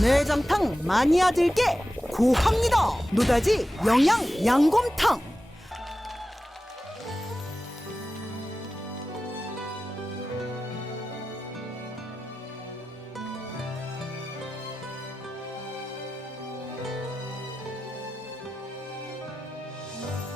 내장탕 마니아들께 고합니다. 노다지 영양 양곰탕.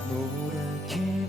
노랗게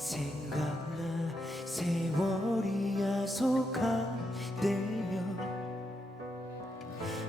생각나 세월이 야속한데면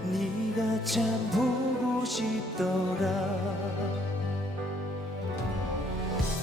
네가 참 보고 싶더라.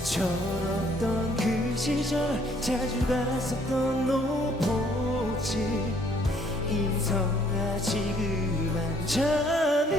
철없던 그 시절 자주 갔었던 노포집 인성아 지금 한잔해.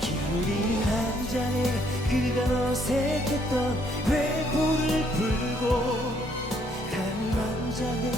기울이는 한 잔에 그가 어색했던 외포를 풀고 잔에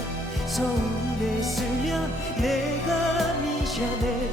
서운했으면 내가 미안해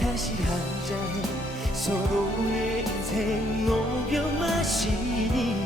다시 한 잔에 서로의 인생 녹여 마시니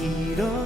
이렇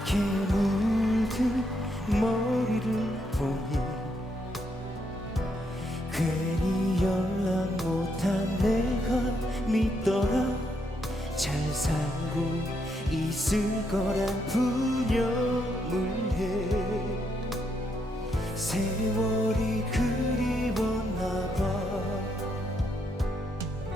하얗게 물든 머리를 보니 괜히 연락 못한 내가 믿더라. 잘 살고 있을 거란 푸념을 해. 세월이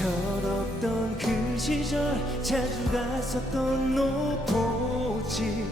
철없던 그 시절 자주 갔었던 노포집.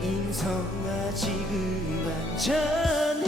인성아 지금 한잔해.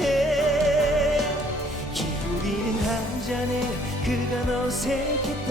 기울이는 한 잔에 그가 어색했던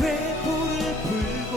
회포를 풀고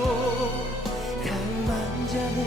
다음 한 잔에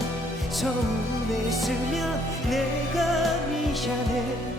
서운했으면 내가 미안해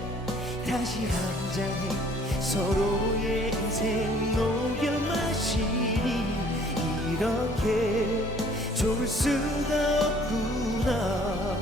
다시 한 잔에 서로의 인생 녹여 마시니 이렇게 좋을 수가 없구나.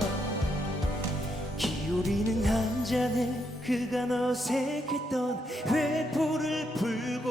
기울이는 한 잔에 그가 어색했던 회포를 풀고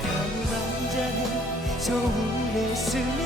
다음 한 잔에 서운했으면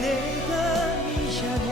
내가 미안해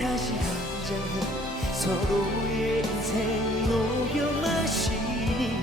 다시 한 잔에 서로의 인생 녹여 마시니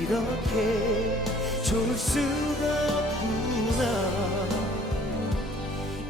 이렇게 좋을 수가 없구나.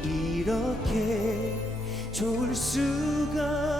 이렇게 좋을 수가